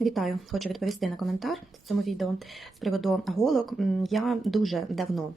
Вітаю, хочу відповісти на коментар в цьому відео з приводу голок. Я дуже давно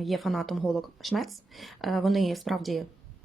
є фанатом голок Шмец. Е, Вони справді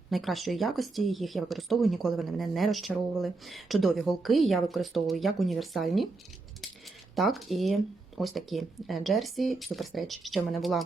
найкращої якості, їх я використовую, ніколи вони мене не розчаровували. Чудові голки я використовую як універсальні, так і ось такі е, джерсі, супер стреч. Ще в мене була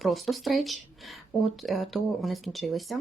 просто стреч, от, е, то вони скінчилися.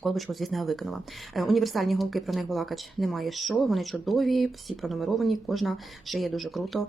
Колбочку, звісно, я викинула. Е, Універсальні голки про них балакать немає що. Вони чудові, всі пронумеровані, кожна шиє дуже круто.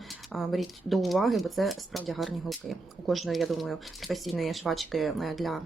Беріть до уваги, бо це справді гарні голки. У кожної, я думаю, професійної швачки е, для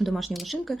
домашньої машинки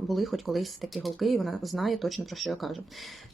були хоч колись такі голки, і вона знає точно про що я кажу.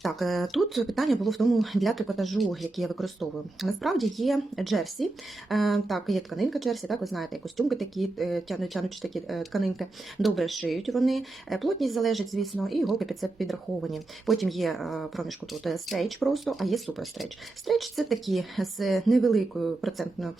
Так, е, тут питання було в тому для трикотажу, який я використовую. Насправді є джерсі, е, так, є тканинка джерсі, так, ви знаєте, костюмки такі, е, тяну- тянучі такі тканинки, добре шиють вони. Плотність залежить, звісно, і голки під це підраховані. Потім є проміжку тут стрейч просто, а є супер стрейч. Стрейч це такі з невеликою процентною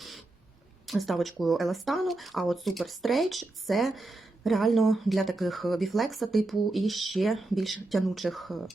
ставочкою еластану, а от супер стрейч це реально для таких біфлекса типу і ще більш тянучих е,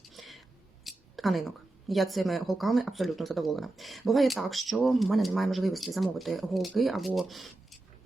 тканинок. Я цими голками абсолютно задоволена. Буває так, що в мене немає можливості замовити голки або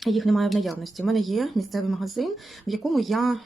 їх немає в наявності. У мене є місцевий магазин, в якому я,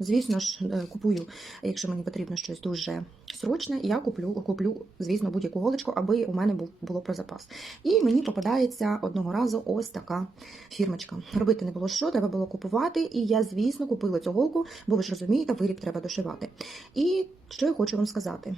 звісно ж, е, купую, якщо мені потрібно щось дуже срочне, я куплю, куплю звісно, будь-яку голочку, аби у мене було про запас. І мені попадається одного разу ось така фірмочка. Робити не було що, треба було купувати. І я, звісно, купила цю голку, бо ви ж розумієте, виріб треба дошивати. І що я хочу вам сказати.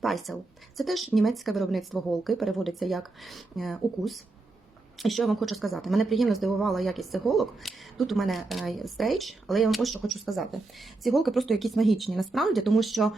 Пайсел. Це теж німецьке виробництво голки, переводиться як е, укус. І що я вам хочу сказати? Мене приємно здивувала якість цих голок. Тут у мене е, стейдж, але я вам ось що хочу сказати. Ці голки просто якісь магічні насправді, тому що,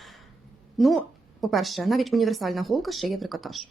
ну, по-перше, навіть універсальна голка шиє трикотаж.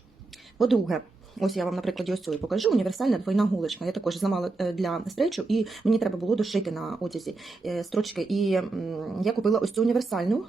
По-друге, ось я вам, наприклад, ось цю покажу. Універсальна двойна голочка. Я також зламала е, для стрейчу, і мені треба було дошити на одязі е, строчки. І я купила ось цю універсальну.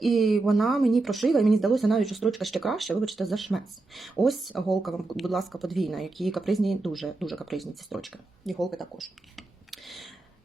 І вона мені прошила, і мені здалося навіть, що строчка ще краще, вибачте, за шмець. Ось голка вам, будь ласка, подвійна, які капризні, дуже, дуже капризні ці строчки. І голки також.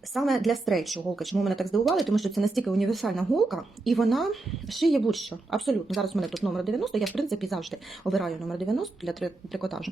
Саме для стрейчу голка, чому мене так здивували, тому що це настільки універсальна голка, і вона шиє будь-що. Абсолютно. Зараз у мене тут номер 90, я, в принципі, завжди обираю номер 90 для трикотажу.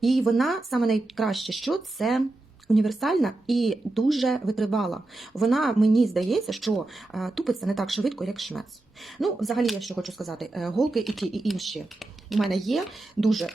І вона саме найкраще, що це універсальна і дуже витривала. Вона мені здається, що е, тупиться не так швидко, як шмець. Ну, взагалі, я що хочу сказати, е, голки і ті, і інші у мене є дуже.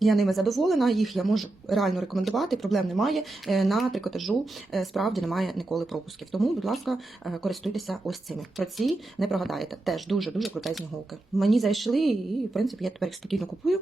Я ними задоволена, їх я можу реально рекомендувати, проблем немає. Е, На трикотажу справді немає ніколи пропусків. Тому, будь ласка, користуйтеся ось цими. Про ці не прогадаєте. Теж дуже-дуже крутезні голки. Мені зайшли, і, в принципі, я тепер їх спокійно купую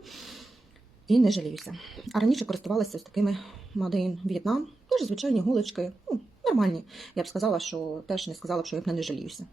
і не жаліюся. А раніше користувалася з такими in Vietnam. Теж звичайні голочки, ну, нормальні. Я б сказала, що теж не сказала б, що я б не жаліюся.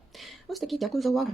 Ось такі, дякую за увагу.